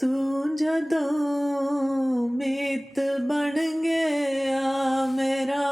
ਤੂੰ ਜਦੋਂ ਮੀਤ ਬਣ ਗਿਆ ਮੇਰਾ,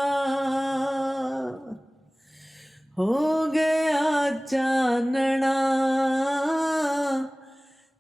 ਹੋ ਗਿਆ ਚਾਨਣਾ,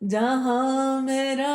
ਜਹਾਂ ਮੇਰਾ।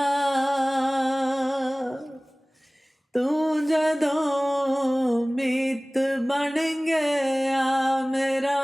ਤੂੰ ਜਦੋਂ ਮੀਤ ਬਣ ਗਿਆ ਮੇਰਾ,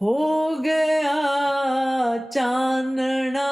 ਹੋ ਗਿਆ ਚਾਨਣਾ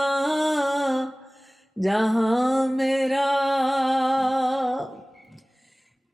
ਜਹਾਂ ਮੇਰਾ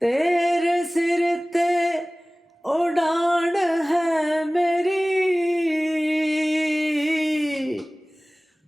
ਤੇਰੇ ਸਿਰ ਤੇ ਉਡਾਨ ਹੈ ਮੇਰੀ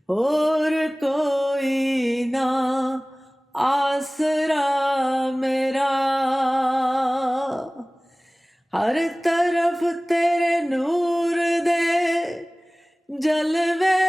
ਹੋਰ ਕੋਈ ਨਾ ਆਸਰਾ ਮੇਰਾ ਹਰ ਤਰਫ ਤੇਰੇ ਨੂਰ ਦੇ ਜਲਵੇ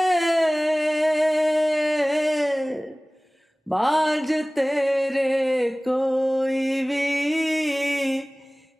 ਬਾਜ ਤੇਰੇ ਕੋਈ ਵੀ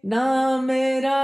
ਨਾ ਮੇਰਾ।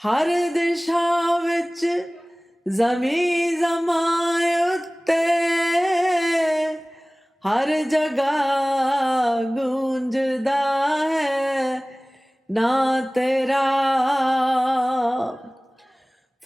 ਹਰ ਦਿਸ਼ਾ ਵਿੱਚ ਜ਼ਮੀ ਜ਼ਮਾਏ ਉੱਤੇ ਹਰ ਜਗ੍ਹਾ ਗੂੰਜਦਾ ਹੈ ਨਾ ਤੇਰਾ।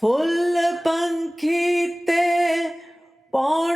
ਫੁੱਲ ਪੰਖੀ ਤੇ ਪੌਣ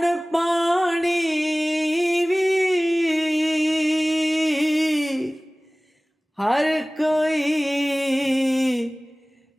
ਕੋਈ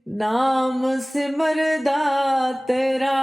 ਨਾਮ ਸਿਮਰਦਾ ਤੇਰਾ।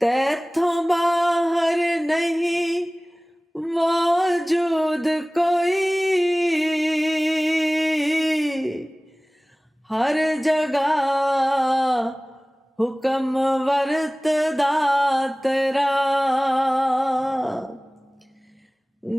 ਤੈਥੋਂ ਬਾਹਰ ਨਹੀਂ ਮੌਜੂਦ ਕੋਈ। ਹਰ ਜਗ੍ਹਾ ਹੁਕਮ ਵਰਤਦਾ ਤੇਰਾ।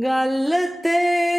ਗੱਲ ਤੇ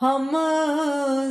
ਹਮ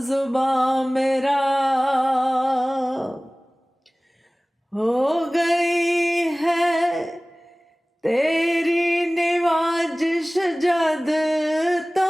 ਜ਼ੁਬਾ ਮੇਰਾ ਹੋ ਗਈ ਹੈ ਤੇਰੀ ਨਿਵਾਜਿਸ਼ ਜਦ ਤੋਂ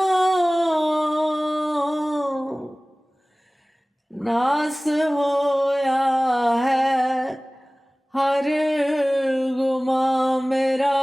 ਨਾਸ ਹੋਇਆ ਹੈ ਹਰ ਗੁਮਾ ਮੇਰਾ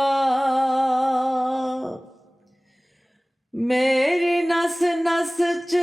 ਮੇਰੀ ਨਸ ਨਸ ਚ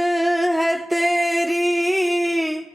ਹੈ ਤੇਰੀ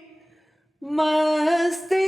ਮਸਤੀ।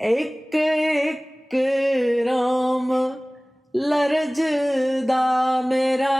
ਇੱਕ ਇੱਕ ਰਾਮ ਲਰਜਦਾ ਮੇਰਾ।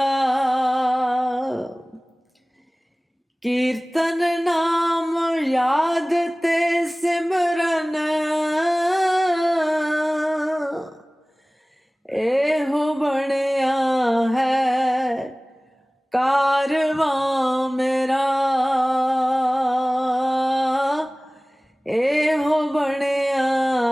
ਕੀਰਤਨ ਨਾ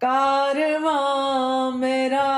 ਕਾਰਵਾ ਮੇਰਾ।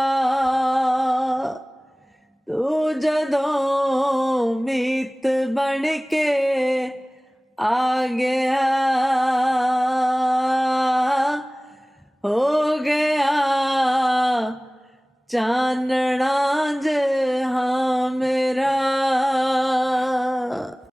ਤੂੰ ਜਦੋਂ ਮੀਤ ਬਣ ਕੇ ਆ ਗਿਆ ਹੋ ਗਿਆ ਚਾਨਣਾ ਜਹਾਂ।